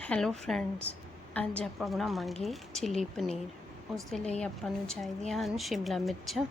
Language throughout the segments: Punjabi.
ਹੈਲੋ ਫਰੈਂਡਸ ਅੱਜ ਆਪਾਂ ਬਣਾਵਾਂਗੇ ਚਿੱਲੀ ਪਨੀਰ ਉਸ ਦੇ ਲਈ ਆਪਾਂ ਨੂੰ ਚਾਹੀਦੀਆਂ ਹਨ ਸ਼ਿਮਲਾ ਮਿਰਚਾਂ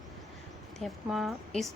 ਤੇ ਆਪਾਂ ਇਸ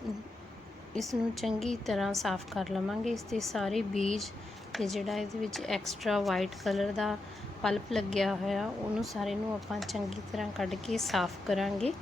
ਇਸ ਨੂੰ ਚੰਗੀ ਤਰ੍ਹਾਂ ਸਾਫ਼ ਕਰ ਲਵਾਂਗੇ। ਇਸ ਦੇ ਸਾਰੇ ਬੀਜ ਤੇ ਜਿਹੜਾ ਇਹਦੇ ਵਿੱਚ ਐਕਸਟਰਾ ਵਾਈਟ ਕਲਰ ਦਾ ਪਲਪ ਲੱਗਿਆ ਹੋਇਆ, ਉਹਨੂੰ ਸਾਰੇ ਨੂੰ ਆਪਾਂ ਚੰਗੀ ਤਰ੍ਹਾਂ ਕੱਢ ਕੇ ਸਾਫ਼ ਕਰਾਂਗੇ।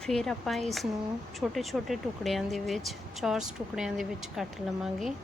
ਫਿਰ ਆਪਾਂ ਇਸ ਨੂੰ ਛੋਟੇ ਛੋਟੇ ਟੁਕੜਿਆਂ ਦੇ ਵਿੱਚ, ਚੌਰਸ ਟੁਕੜਿਆਂ ਦੇ ਵਿੱਚ ਕੱਟ ਲਵਾਂਗੇ।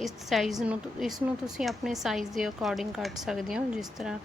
ਇਸ ਸਾਈਜ਼ ਨੂੰ ਇਸ ਨੂੰ ਤੁਸੀਂ ਆਪਣੇ ਸਾਈਜ਼ ਦੇ ਅਕੋਰਡਿੰਗ ਕੱਟ ਸਕਦੇ ਹੋ, ਜਿਸ ਤਰ੍ਹਾਂ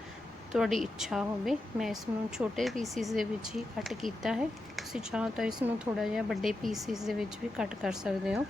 ਤੁਹਾਡੀ ਇੱਛਾ ਹੋਵੇ। ਮੈਂ ਇਸ ਨੂੰ ਛੋਟੇ ਪੀਸਿਸ ਦੇ ਵਿੱਚ ਹੀ ਕੱਟ ਕੀਤਾ ਹੈ। ਤੁਸੀਂ ਚਾਹੋ ਤਾਂ ਇਸ ਨੂੰ ਥੋੜਾ ਜਿਹਾ ਵੱਡੇ ਪੀਸਿਸ ਦੇ ਵਿੱਚ ਵੀ ਕੱਟ ਕਰ ਸਕਦੇ ਹੋ।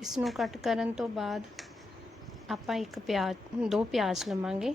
ਇਸ ਨੂੰ ਕੱਟ ਕਰਨ ਤੋਂ ਬਾਅਦ ਆਪਾਂ ਇੱਕ ਪਿਆਜ਼, ਦੋ ਪਿਆਜ਼ ਲਵਾਂਗੇ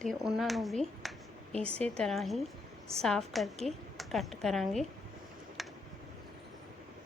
ਤੇ ਉਹਨਾਂ ਨੂੰ ਵੀ ਇਸੇ ਤਰ੍ਹਾਂ ਹੀ ਸਾਫ਼ ਕਰਕੇ ਕੱਟ ਕਰਾਂਗੇ।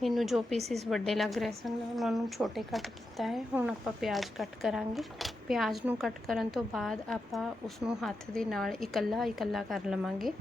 ਮੈਨੂੰ ਜੋ ਪੀਸਿਸ ਵੱਡੇ ਲੱਗ ਰਹੇ ਸਨ, ਮੈਂ ਉਹਨਾਂ ਨੂੰ ਛੋਟੇ ਕੱਟ ਕੀਤਾ ਹੈ। ਹੁਣ ਆਪਾਂ ਪਿਆਜ਼ ਕੱਟ ਕਰਾਂਗੇ। ਪਿਆਜ਼ ਨੂੰ ਕੱਟ ਕਰਨ ਤੋਂ ਬਾਅਦ ਆਪਾਂ ਉਸ ਨੂੰ ਹੱਥ ਦੇ ਨਾਲ ਇਕੱਲਾ ਇਕੱਲਾ ਕਰ ਲਵਾਂਗੇ।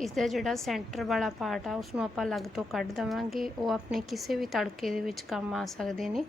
ਇਸ ਦਾ ਜਿਹੜਾ ਸੈਂਟਰ ਵਾਲਾ ਪਾਰਟ ਆ ਉਸ ਨੂੰ ਆਪਾਂ ਅਲੱਗ ਤੋਂ ਕੱਢ ਦਵਾਂਗੇ। ਉਹ ਆਪਣੇ ਕਿਸੇ ਵੀ ਤੜਕੇ ਦੇ ਵਿੱਚ ਕੰਮ ਆ ਸਕਦੇ ਨੇ।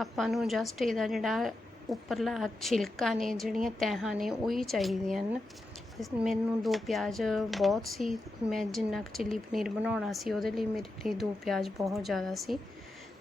ਆਪਾਂ ਨੂੰ ਜਸਟ ਇਹਦਾ ਜਿਹੜਾ ਉੱਪਰਲਾ ਛਿਲਕਾ ਨੇ, ਜਿਹੜੀਆਂ ਤਹਿਾਂ ਨੇ, ਉਹ ਹੀ ਚਾਹੀਦੀਆਂ ਹਨ। ਇਸ ਮੈਨੂੰ ਦੋ ਪਿਆਜ਼ ਬਹੁਤ ਸੀ। ਮੈਂ ਜਿੰਨਾ ਕੁ ਚਿੱਲੀ ਪਨੀਰ ਬਣਾਉਣਾ ਸੀ, ਉਹਦੇ ਲਈ ਮੇਰੇ ਲਈ ਦੋ ਪਿਆਜ਼ ਬਹੁਤ ਜ਼ਿਆਦਾ ਸੀ।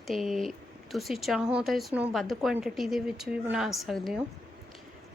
ਤੇ ਤੁਸੀਂ ਚਾਹੋ ਤਾਂ ਇਸ ਨੂੰ ਵੱਧ ਕੁਆਂਟੀਟੀ ਦੇ ਵਿੱਚ ਵੀ ਬਣਾ ਸਕਦੇ ਹੋ।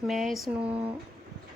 ਮੈਂ ਇਸ ਨੂੰ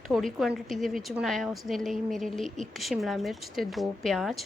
ਥੋੜੀ ਕੁਆਂਟੀਟੀ ਦੇ ਵਿੱਚ ਬਣਾਇਆ ਉਸ ਦੇ ਲਈ ਮੇਰੇ ਲਈ ਇੱਕ ਸ਼ਿਮਲਾ ਮਿਰਚ ਤੇ ਦੋ ਪਿਆਜ਼।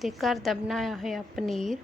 ਤੇ ਘਰ ਦਾ ਬਣਾਇਆ ਹੋਇਆ ਪਨੀਰ,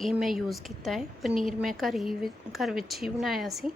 ਇਹ ਮੈਂ ਯੂਜ਼ ਕੀਤਾ ਹੈ। ਪਨੀਰ ਮੈਂ ਘਰ ਹੀ ਵਿ- ਘਰ ਵਿੱਚ ਹੀ ਬਣਾਇਆ ਸੀ।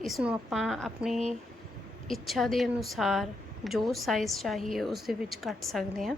ਇਸ ਨੂੰ ਆਪਾਂ ਆਪਣੇ ਇੱਛਾ ਦੇ ਅਨੁਸਾਰ ਜੋ ਸਾਈਜ਼ ਚਾਹੀਏ ਉਸ ਦੇ ਵਿੱਚ ਕੱਟ ਸਕਦੇ ਹਾਂ।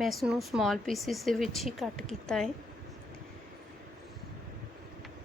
ਮੈਂ ਇਸ ਨੂੰ ਸਮਾਲ ਪੀਸਿਸ ਦੇ ਵਿੱਚ ਹੀ ਕੱਟ ਕੀਤਾ ਹੈ।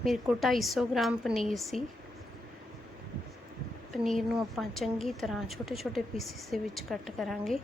ਮੇਰੇ ਕੋਲ 250 ਗ੍ਰਾਮ ਪਨੀਰ ਸੀ। ਪਨੀਰ ਨੂੰ ਆਪਾਂ ਚੰਗੀ ਤਰ੍ਹਾਂ ਛੋਟੇ ਛੋਟੇ ਪੀਸਿਸ ਦੇ ਵਿੱਚ ਕੱਟ ਕਰਾਂਗੇ।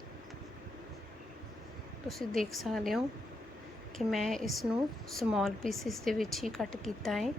ਤੁਸੀਂ ਦੇਖ ਸਕਦੇ ਹੋ ਕਿ ਮੈਂ ਇਸ ਨੂੰ ਸਮਾਲ ਪੀਸਿਸ ਦੇ ਵਿੱਚ ਹੀ ਕੱਟ ਕੀਤਾ ਹੈ।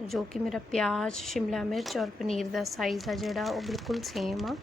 ਜੋ ਕਿ ਮੇਰਾ ਪਿਆਜ਼, ਸ਼ਿਮਲਾ ਮਿਰਚ ਔਰ ਪਨੀਰ ਦਾ ਸਾਈਜ਼ ਆ ਜਿਹੜਾ ਉਹ ਬਿਲਕੁਲ ਸੇਮ ਆ।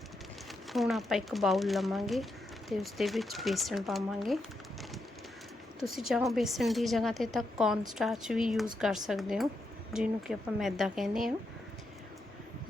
ਹੁਣ ਆਪਾਂ ਇੱਕ ਬਾਉਲ ਲਵਾਂਗੇ ਤੇ ਉਸ ਦੇ ਵਿੱਚ ਬੇਸਣ ਪਾਵਾਂਗੇ। ਤੁਸੀਂ ਚਾਹੋ ਬੇਸਣ ਦੀ ਜਗ੍ਹਾ ਤੇ ਤਾਂ ਕੌਰਨ ਸਟਾਰਚ ਵੀ ਯੂਜ਼ ਕਰ ਸਕਦੇ ਹੋ, ਜਿਹਨੂੰ ਕਿ ਆਪਾਂ ਮੈਦਾ ਕਹਿੰਦੇ ਹਾਂ।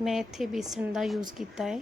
ਮੈਂ ਇੱਥੇ ਬੇਸਣ ਦਾ ਯੂਜ਼ ਕੀਤਾ ਹੈ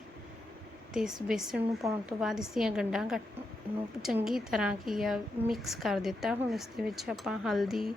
ਤੇ ਇਸ ਬੇਸਣ ਨੂੰ ਪਾਉਣ ਤੋਂ ਬਾਅਦ ਇਸ ਦੀਆਂ ਗੰਢਾਂ ਕੱਟ ਨੂੰ ਚੰਗੀ ਤਰ੍ਹਾਂ ਕੀ ਆ ਮਿਕਸ ਕਰ ਦਿੱਤਾ। ਹੁਣ ਇਸ ਦੇ ਵਿੱਚ ਆਪਾਂ ਹਲਦੀ,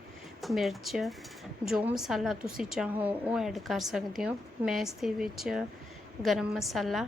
ਮਿਰਚ, ਜੋ ਮਸਾਲਾ ਤੁਸੀਂ ਚਾਹੋ ਉਹ ਐਡ ਕਰ ਸਕਦੇ ਹੋ। ਮੈਂ ਇਸ ਦੇ ਵਿੱਚ ਗਰਮ ਮਸਾਲਾ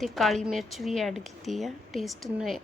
ਤੇ ਕਾਲੀ ਮਿਰਚ ਵੀ ਐਡ ਕੀਤੀ ਆ। ਟੇਸਟ ਨੇ,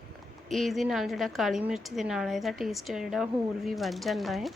ਇਹਦੇ ਨਾਲ ਜਿਹੜਾ ਕਾਲੀ ਮਿਰਚ ਦੇ ਨਾਲ ਇਹਦਾ ਟੇਸਟ ਜਿਹੜਾ ਹੋਰ ਵੀ ਵੱਧ ਜਾਂਦਾ ਹੈ।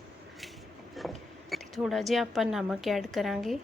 ਤੇ ਥੋੜਾ ਜਿਹਾ ਆਪਾਂ ਨਮਕ ਐਡ ਕਰਾਂਗੇ।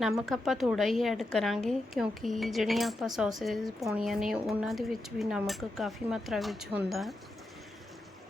ਨਮਕ ਆਪਾਂ ਥੋੜਾ ਹੀ ਐਡ ਕਰਾਂਗੇ ਕਿਉਂਕਿ ਜਿਹੜੀਆਂ ਆਪਾਂ ਸੌਸੇਸ ਪਾਉਣੀਆਂ ਨੇ ਉਹਨਾਂ ਦੇ ਵਿੱਚ ਵੀ ਨਮਕ ਕਾਫੀ ਮਾਤਰਾ ਵਿੱਚ ਹੁੰਦਾ।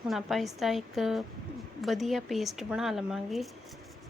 ਹੁਣ ਆਪਾਂ ਇਸ ਦਾ ਇੱਕ ਵਧੀਆ ਪੇਸਟ ਬਣਾ ਲਵਾਂਗੇ।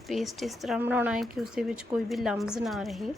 ਪੇਸਟ ਇਸ ਤਰ੍ਹਾਂ ਬਣਾਉਣਾ ਹੈ ਕਿ ਉਸ ਦੇ ਵਿੱਚ ਕੋਈ ਵੀ ਲੰਬਸ ਨਾ ਰਹੇ।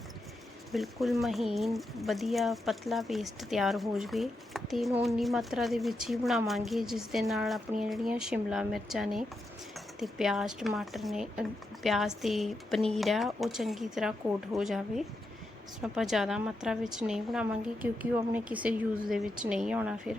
ਬਿਲਕੁਲ ਮਹੀਨ, ਵਧੀਆ, ਪਤਲਾ ਪੇਸਟ ਤਿਆਰ ਹੋ ਜਵੇ ਅਤੇ ਇਹਨੂੰ ਉਨੀ ਮਾਤਰਾ ਦੇ ਵਿੱਚ ਹੀ ਬਣਾਵਾਂਗੇ, ਜਿਸ ਦੇ ਨਾਲ ਆਪਣੀਆਂ ਜਿਹੜੀਆਂ ਸ਼ਿਮਲਾ ਮਿਰਚਾਂ ਨੇ ਅਤੇ ਪਿਆਜ਼, ਟਮਾਟਰ ਨੇ ਪਿਆਜ਼ ਤੇ ਪਨੀਰ ਆ, ਉਹ ਚੰਗੀ ਤਰ੍ਹਾਂ ਕੋਟ ਹੋ ਜਾਵੇ। ਇਸ ਨੂੰ ਆਪਾਂ ਜ਼ਿਆਦਾ ਮਾਤਰਾ ਵਿੱਚ ਨਹੀਂ ਬਣਾਵਾਂਗੇ, ਕਿਉਂਕਿ ਉਹ ਆਪਣੇ ਕਿਸੇ ਯੂਜ਼ ਦੇ ਵਿੱਚ ਨਹੀਂ ਆਉਣਾ ਫਿਰ।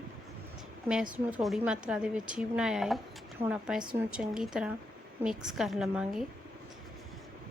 ਮੈਂ ਇਸ ਨੂੰ ਥੋੜੀ ਮਾਤਰਾ ਦੇ ਵਿੱਚ ਹੀ ਬਣਾਇਆ ਹੈ ਹੁਣ ਆਪਾਂ ਇਸ ਨੂੰ ਚੰਗੀ ਤਰ੍ਹਾਂ ਮਿਕਸ ਕਰ ਲਵਾਂਗੇ।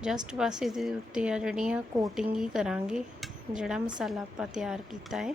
ਜਸਟ ਬਸ ਇਹਦੇ ਉੱਤੇ ਆ ਜਿਹੜੀਆਂ ਕੋਟਿੰਗ ਹੀ ਕਰਾਂਗੇ, ਜਿਹੜਾ ਮਸਾਲਾ ਆਪਾਂ ਤਿਆਰ ਕੀਤਾ ਹੈ।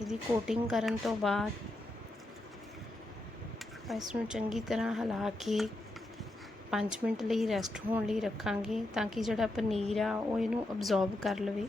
ਇਹਦੀ ਕੋਟਿੰਗ ਕਰਨ ਤੋਂ ਬਾਅਦ ਆਪਾਂ ਇਸ ਨੂੰ ਚੰਗੀ ਤਰ੍ਹਾਂ ਹਿਲਾ ਕੇ 5 ਮਿੰਟ ਲਈ ਰੈਸਟ ਹੋਣ ਲਈ ਰੱਖਾਂਗੇ ਤਾਂ ਕਿ ਜਿਹੜਾ ਪਨੀਰ ਆ ਉਹ ਇਹਨੂੰ ਅਬਜ਼ੌਰਬ ਕਰ ਲਵੇ।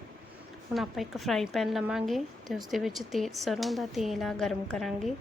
ਹੁਣ ਆਪਾਂ ਇੱਕ ਫਰਾਈ ਪੈਨ ਲਵਾਂਗੇ ਤੇ ਉਸ ਦੇ ਵਿੱਚ ਤੇ ਸਰੋਂ ਦਾ ਤੇਲ ਆ ਗਰਮ ਕਰਾਂਗੇ।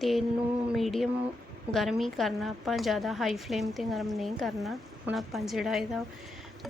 ਤੇਲ ਨੂੰ ਮੀਡੀਅਮ ਗਰਮ ਹੀ ਕਰਨਾ, ਆਪਾਂ ਜ਼ਿਆਦਾ ਹਾਈ ਫਲੇਮ ਤੇ ਗਰਮ ਨਹੀਂ ਕਰਨਾ। ਹੁਣ ਆਪਾਂ ਜਿਹੜਾ ਇਹਦਾ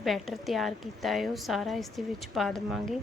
ਬੈਟਰ ਤਿਆਰ ਕੀਤਾ ਹੈ, ਉਹ ਸਾਰਾ ਇਸ ਦੇ ਵਿੱਚ ਪਾ ਦੇਵਾਂਗੇ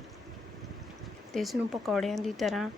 ਤੇ ਇਸ ਨੂੰ ਪਕੌੜਿਆਂ ਦੀ ਤਰ੍ਹਾਂ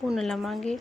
ਭੁੰਨ ਲਵਾਂਗੇ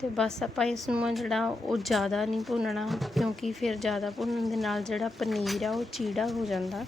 ਤੇ ਬਸ ਆਪਾਂ ਇਸ ਨੂੰ ਆ ਜਿਹੜਾ ਉਹ ਜ਼ਿਆਦਾ ਨਹੀਂ ਭੁੰਨਣਾ, ਕਿਉਂਕਿ ਫਿਰ ਜ਼ਿਆਦਾ ਭੁੰਨਣ ਦੇ ਨਾਲ ਜਿਹੜਾ ਪਨੀਰ ਆ, ਉਹ ਚੀੜਾ ਹੋ ਜਾਂਦਾ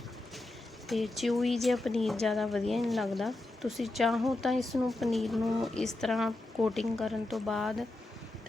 ਤੇ ਚਿਊਈ ਜਿਹਾ ਪਨੀਰ ਜ਼ਿਆਦਾ ਵਧੀਆ ਨਹੀਂ ਲੱਗਦਾ। ਤੁਸੀਂ ਚਾਹੋ ਤਾਂ ਇਸ ਨੂੰ ਪਨੀਰ ਨੂੰ ਇਸ ਤਰ੍ਹਾਂ ਕੋਟਿੰਗ ਕਰਨ ਤੋਂ ਬਾਅਦ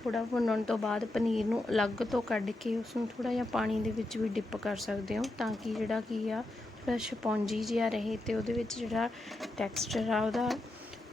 ਥੋੜ੍ਹਾ ਭੁੰਨਣ ਤੋਂ ਬਾਅਦ ਪਨੀਰ ਨੂੰ ਅਲੱਗ ਤੋਂ ਕੱਢ ਕੇ ਉਸ ਨੂੰ ਥੋੜਾ ਜਿਹਾ ਪਾਣੀ ਦੇ ਵਿੱਚ ਵੀ ਡਿਪ ਕਰ ਸਕਦੇ ਹੋ ਤਾਂ ਕਿ ਜਿਹੜਾ ਕੀ ਆ, ਥੋੜ੍ਹਾ ਸਪੌਂਜੀ ਜਿਹਾ ਰਹੇ ਅਤੇ ਉਹਦੇ ਵਿੱਚ ਜਿਹੜਾ ਟੈਕਸਚਰ ਆ ਉਹਦਾ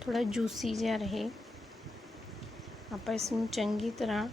ਥੋੜ੍ਹਾ ਜੂਸੀ ਜਿਹਾ ਰਹੇ। ਆਪਾਂ ਇਸ ਨੂੰ ਚੰਗੀ ਤਰ੍ਹਾਂ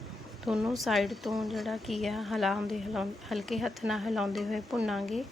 ਦੋਨੋਂ ਸਾਈਡ ਤੋਂ ਜਿਹੜਾ ਕੀ ਆ, ਹਿਲਾਉਂਦੇ, ਹਿਲਾਉਂ, ਹਲਕੇ ਹੱਥ ਨਾਲ ਹਿਲਾਉਂਦੇ ਹੋਏ ਭੁੰਨਾਂਗੇ।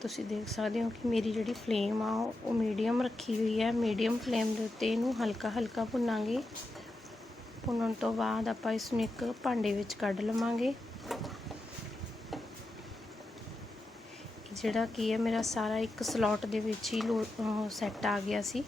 ਤੁਸੀਂ ਦੇਖ ਸਕਦੇ ਹੋ ਕਿ ਮੇਰੀ ਜਿਹੜੀ ਫਲੇਮ ਆ, ਉਹ ਮੀਡੀਅਮ ਰੱਖੀ ਹੋਈ ਹੈ ਮੀਡੀਅਮ ਫਲੇਮ ਦੇ ਉੱਤੇ ਇਹਨੂੰ ਹਲਕਾ ਹਲਕਾ ਭੁੰਨਾਂਗੇ। ਭੁੰਨਣ ਤੋਂ ਬਾਅਦ ਆਪਾਂ ਇਸ ਨੂੰ ਇੱਕ ਭਾਂਡੇ ਵਿੱਚ ਕੱਢ ਲਵਾਂਗੇ। ਜਿਹੜਾ ਕੀ ਹੈ, ਮੇਰਾ ਸਾਰਾ ਇੱਕ ਸਲੋਟ ਦੇ ਵਿੱਚ ਹੀ ਸੈੱਟ ਆ ਗਿਆ ਸੀ।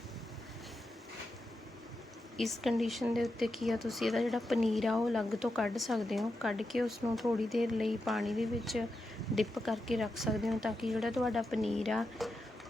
ਇਸ ਕੰਡੀਸ਼ਨ ਦੇ ਉੱਤੇ ਕੀ ਆ, ਤੁਸੀਂ ਇਹਦਾ ਜਿਹੜਾ ਪਨੀਰ ਆ, ਉਹ ਅਲੱਗ ਤੋਂ ਕੱਢ ਸਕਦੇ ਹੋ। ਕੱਢ ਕੇ ਉਸ ਨੂੰ ਥੋੜੀ ਦੇਰ ਲਈ ਪਾਣੀ ਦੇ ਵਿੱਚ ਡਿਪ ਕਰਕੇ ਰੱਖ ਸਕਦੇ ਹੋ, ਤਾਂ ਕਿ ਜਿਹੜਾ ਤੁਹਾਡਾ ਪਨੀਰ ਆ,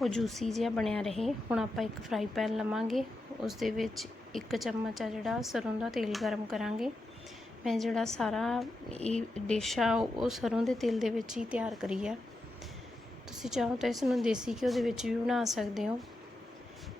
ਉਹ ਜੂਸੀ ਜਿਹਾ ਬਣਿਆ ਰਹੇ। ਹੁਣ ਆਪਾਂ ਇੱਕ ਫਰਾਈ ਪੈਨ ਲਵਾਂਗੇ। ਉਸ ਦੇ ਵਿੱਚ ਇੱਕ ਚਮਚ ਆ ਜਿਹੜਾ ਸਰੋਂ ਦਾ ਤੇਲ ਗਰਮ ਕਰਾਂਗੇ। ਮੈਂ ਜਿਹੜਾ ਸਾਰਾ ਇਹ ਡਿਸ਼ ਆ, ਉਹ ਸਰੋਂ ਦੇ ਤੇਲ ਦੇ ਵਿੱਚ ਹੀ ਤਿਆਰ ਕਰੀ ਆ। ਤੁਸੀਂ ਚਾਹੋ ਤਾਂ ਇਸ ਨੂੰ ਦੇਸੀ ਘਿਓ ਦੇ ਵਿੱਚ ਵੀ ਬਣਾ ਸਕਦੇ ਹੋ।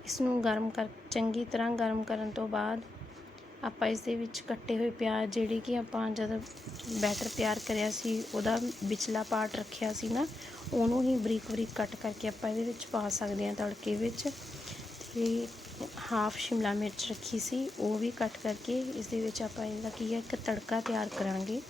ਇਸ ਨੂੰ ਗਰਮ ਕਰ, ਚੰਗੀ ਤਰ੍ਹਾਂ ਗਰਮ ਕਰਨ ਤੋਂ ਬਾਅਦ ਆਪਾਂ ਇਸ ਦੇ ਵਿੱਚ ਕੱਟੇ ਹੋਏ ਪਿਆਜ਼, ਜਿਹੜੇ ਕਿ ਆਪਾਂ ਜਦ ਬੈਟਰ ਤਿਆਰ ਕਰਿਆ ਸੀ, ਉਹਦਾ ਵਿਚਲਾ ਪਾਰਟ ਰੱਖਿਆ ਸੀ ਨਾ, ਉਹਨੂੰ ਹੀ ਬਰੀਕ ਬਰੀਕ ਕੱਟ ਕਰਕੇ ਆਪਾਂ ਇਹਦੇ ਵਿੱਚ ਪਾ ਸਕਦੇ ਹਾਂ ਤੜਕੇ ਵਿੱਚ। ਤੇ ਹਾਫ ਸ਼ਿਮਲਾ ਮਿਰਚ ਰੱਖੀ ਸੀ, ਉਹ ਵੀ ਕੱਟ ਕਰਕੇ ਇਸ ਦੇ ਵਿੱਚ ਆਪਾਂ ਇਹਦਾ ਕੀ ਹੈ, ਇੱਕ ਤੜਕਾ ਤਿਆਰ ਕਰਾਂਗੇ।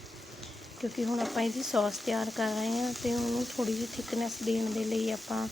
ਕਿਉਂਕਿ ਹੁਣ ਆਪਾਂ ਇਹਦੀ ਸੌਸ ਤਿਆਰ ਕਰ ਰਹੇ ਹਾਂ ਤੇ ਉਹਨੂੰ ਥੋੜੀ ਜਿਹੀ ਥਿਕਨੈਸ ਦੇਣ ਦੇ ਲਈ ਆਪਾਂ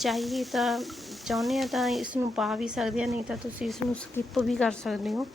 ਚਾਹੀਏ ਤਾਂ ਚਾਹੁੰਦੇ ਆ ਤਾਂ ਇਸ ਨੂੰ ਪਾ ਵੀ ਸਕਦੇ ਆ ਨਹੀਂ ਤਾਂ ਤੁਸੀਂ ਇਸ ਨੂੰ ਸਕਿਪ ਵੀ ਕਰ ਸਕਦੇ ਹੋ।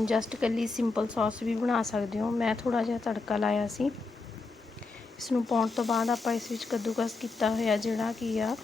ਜਸਟ ਕੱਲੀ ਸਿੰਪਲ ਸੌਸ ਵੀ ਬਣਾ ਸਕਦੇ ਹੋ। ਮੈਂ ਥੋੜਾ ਜਿਹਾ ਤੜਕਾ ਲਾਇਆ ਸੀ। ਇਸ ਨੂੰ ਪਾਉਣ ਤੋਂ ਬਾਅਦ ਆਪਾਂ ਇਸ ਵਿੱਚ ਕੱਦੂਕਸ ਕੀਤਾ ਹੋਇਆ ਜਿਹੜਾ ਕੀ ਆ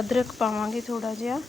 ਅਦਰਕ ਪਾਵਾਂਗੇ ਥੋੜਾ ਜਿਹਾ।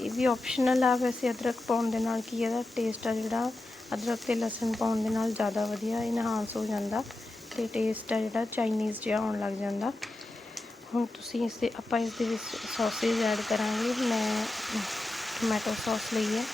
ਇਹ ਵੀ ਆਪਸ਼ਨਲ ਆ, ਵੈਸੇ ਅਦਰਕ ਪਾਉਣ ਦੇ ਨਾਲ ਕੀ ਇਹਦਾ ਟੇਸਟ ਆ ਜਿਹੜਾ, ਅਦਰਕ ਤੇ ਲਸਣ ਪਾਉਣ ਦੇ ਨਾਲ ਜ਼ਿਆਦਾ ਵਧੀਆ ਇਨਹਾਂਸ ਹੋ ਜਾਂਦਾ ਤੇ ਟੇਸਟ ਆ ਜਿਹੜਾ ਚਾਈਨੀਜ਼ ਜਿਹਾ ਆਉਣ ਲੱਗ ਜਾਂਦਾ। ਹੁਣ ਤੁਸੀਂ ਇਸ ਦੇ ਆਪਾਂ ਇਸ ਦੇ ਵਿੱਚ ਸੌਸੇਜ ਐਡ ਕਰਾਂਗੇ, ਮੈਂ ਟੋਮੈਟੋ ਸੌਸ ਲਈ ਹੈ।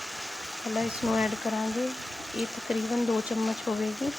ਪਹਿਲਾਂ ਇਸ ਨੂੰ ਐਡ ਕਰਾਂਗੇ, ਇਹ ਤਕਰੀਬਨ 2 ਚਮਚ ਹੋਵੇਗੀ।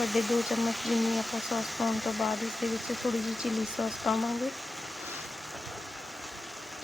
ਵੱਡੇ 2 ਚਮਚ ਜਿੰਨੀ ਆਪਾਂ ਸੌਸ ਪਾਉਣ ਤੋਂ ਬਾਅਦ ਇਸ ਦੇ ਵਿੱਚ ਥੋੜੀ ਜਿਹੀ ਚਿੱਲੀ ਸੌਸ ਪਾਵਾਂਗੇ।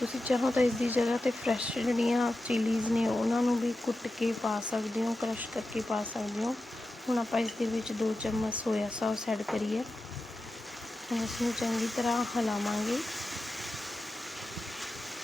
ਤੁਸੀਂ ਚਾਹੋ ਤਾਂ ਇਸ ਦੀ ਜਗ੍ਹਾ ਤੇ ਫਰੈਸ਼ ਜਿਹੜੀਆਂ ਚਿਲੀਜ਼ ਨੇ, ਉਹਨਾਂ ਨੂੰ ਵੀ ਕੁੱਟ ਕੇ ਪਾ ਸਕਦੇ ਹੋ ਕ੍ਰਸ਼ ਕਰਕੇ ਪਾ ਸਕਦੇ ਹੋ। ਹੁਣ ਆਪਾਂ ਇਸ ਦੇ ਵਿੱਚ 2 ਚਮਚ ਸੋਇਆ ਸੌਸ ਐਡ ਕਰੀਏ। ਇਸ ਨੂੰ ਚੰਗੀ ਤਰ੍ਹਾਂ ਹਿਲਾਵਾਂਗੇ।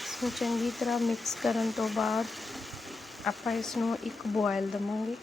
ਇਸ ਨੂੰ ਚੰਗੀ ਤਰ੍ਹਾਂ ਮਿਕਸ ਕਰਨ ਤੋਂ ਬਾਅਦ ਆਪਾਂ ਇਸ ਨੂੰ ਇੱਕ ਬੋਇਲ ਦਵਾਂਗੇ।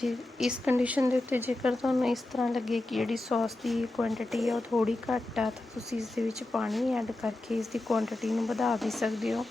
ਜੇ, ਇਸ ਕੰਡੀਸ਼ਨ ਦੇ ਉੱਤੇ ਜੇਕਰ ਤੁਹਾਨੂੰ ਇਸ ਤਰ੍ਹਾਂ ਲੱਗੇ ਕਿ ਜਿਹੜੀ ਸੌਸ ਦੀ ਕੁਆਂਟੀਟੀ ਆ ਉਹ ਥੋੜੀ ਘੱਟ ਆ, ਤਾਂ ਤੁਸੀਂ ਇਸ ਦੇ ਵਿੱਚ ਪਾਣੀ ਐਡ ਕਰਕੇ ਇਸ ਦੀ ਕੁਆਂਟੀਟੀ ਨੂੰ ਵਧਾ ਵੀ ਸਕਦੇ ਹੋ।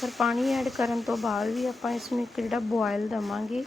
ਪਰ ਪਾਣੀ ਐਡ ਕਰਨ ਤੋਂ ਬਾਅਦ ਵੀ ਆਪਾਂ ਇਸ ਨੂੰ ਇੱਕ ਜਿਹੜਾ ਬੋਇਲ ਦਵਾਂਗੇ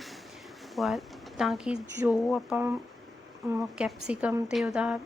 ਬੋਇਲ ਤਾਂ ਕਿ ਜੋ ਆਪਾਂ ਕੈਪਸਿਕਮ ਤੇ ਉਹਦਾ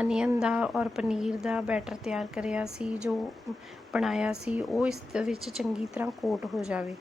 ਅਨੀਅਨ ਦਾ ਔਰ ਪਨੀਰ ਦਾ ਬੈਟਰ ਤਿਆਰ ਕਰਿਆ ਸੀ, ਜੋ ਬਣਾਇਆ ਸੀ, ਉਹ ਇਸ ਦੇ ਵਿੱਚ ਚੰਗੀ ਤਰ੍ਹਾਂ ਕੋਟ ਹੋ ਜਾਵੇ।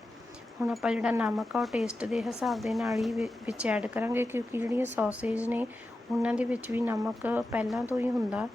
ਹੁਣ ਆਪਾਂ ਜਿਹੜਾ ਨਮਕ ਆ ਉਹ ਟੇਸਟ ਦੇ ਹਿਸਾਬ ਦੇ ਨਾਲ ਹੀ ਵਿੱਚ ਐਡ ਕਰਾਂਗੇ ਕਿਉਂਕਿ ਜਿਹੜੀਆਂ ਸੌਸੇਜ ਨੇ, ਉਹਨਾਂ ਦੇ ਵਿੱਚ ਵੀ ਨਮਕ ਪਹਿਲਾਂ ਤੋਂ ਹੀ ਹੁੰਦਾ।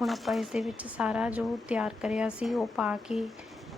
ਹੁਣ ਆਪਾਂ ਇਸ ਦੇ ਵਿੱਚ ਸਾਰਾ ਜੋ ਤਿਆਰ ਕਰਿਆ ਸੀ, ਉਹ ਪਾ ਕੇ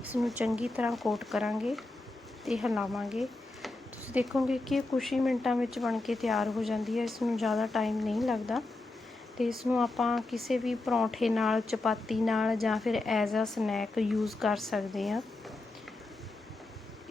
ਇਸ ਨੂੰ ਚੰਗੀ ਤਰ੍ਹਾਂ ਕੋਟ ਕਰਾਂਗੇ ਤੇ ਹਿਲਾਵਾਂਗੇ। ਤੁਸੀਂ ਦੇਖੋਗੇ ਕਿ ਇਹ ਕੁਝ ਹੀ ਮਿੰਟਾਂ ਵਿੱਚ ਬਣ ਕੇ ਤਿਆਰ ਹੋ ਜਾਂਦੀ ਹੈ, ਇਸ ਨੂੰ ਜ਼ਿਆਦਾ ਟਾਈਮ ਨਹੀਂ ਲੱਗਦਾ। ਤੇ ਇਸ ਨੂੰ ਆਪਾਂ ਕਿਸੇ ਵੀ ਪਰੌਂਠੇ ਨਾਲ, ਚਪਾਤੀ ਨਾਲ ਜਾਂ ਫਿਰ ਐਜ਼ ਅ ਸਨੈਕ ਯੂਜ਼ ਕਰ ਸਕਦੇ ਹਾਂ।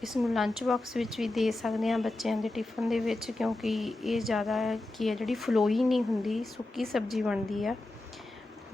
ਇਸ ਨੂੰ ਲੰਚ ਬਾਕਸ ਵਿੱਚ ਵੀ ਦੇ ਸਕਦੇ ਹਾਂ ਬੱਚਿਆਂ ਦੇ ਟਿਫਨ ਦੇ ਵਿੱਚ, ਕਿਉਂਕਿ ਇਹ ਜ਼ਿਆਦਾ ਕੀ ਹੈ ਜਿਹੜੀ ਫਲੋਈ ਨਹੀਂ ਹੁੰਦੀ, ਸੁੱਕੀ ਸਬਜ਼ੀ ਬਣਦੀ ਆ।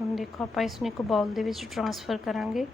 ਹੁਣ ਦੇਖੋ ਆਪਾਂ ਇਸ ਨੂੰ ਇੱਕ ਬਾਉਲ ਦੇ ਵਿੱਚ ਟਰਾਂਸਫਰ ਕਰਾਂਗੇ।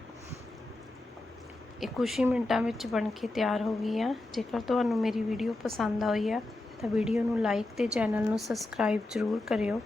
ਇਹ ਕੁਝ ਹੀ ਮਿੰਟਾਂ ਵਿੱਚ ਬਣ ਕੇ ਤਿਆਰ ਹੋ ਗਈ ਆ। ਜੇਕਰ ਤੁਹਾਨੂੰ ਮੇਰੀ ਵੀਡੀਓ ਪਸੰਦ ਆਈ ਆ, ਤਾਂ ਵੀਡੀਓ ਨੂੰ ਲਾਈਕ ਤੇ ਚੈਨਲ ਨੂੰ ਸਬਸਕ੍ਰਾਈਬ ਜ਼ਰੂਰ ਕਰਿਓ।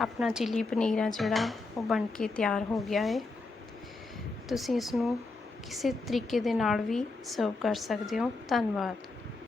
ਆਪਣਾ ਚਿੱਲੀ ਪਨੀਰ ਆ ਜਿਹੜਾ, ਉਹ ਬਣ ਕੇ ਤਿਆਰ ਹੋ ਗਿਆ ਹੈ ਤੁਸੀਂ ਇਸ ਨੂੰ ਕਿਸੇ ਤਰੀਕੇ ਦੇ ਨਾਲ ਵੀ ਸਰਵ ਕਰ ਸਕਦੇ ਹੋ। ਧੰਨਵਾਦ।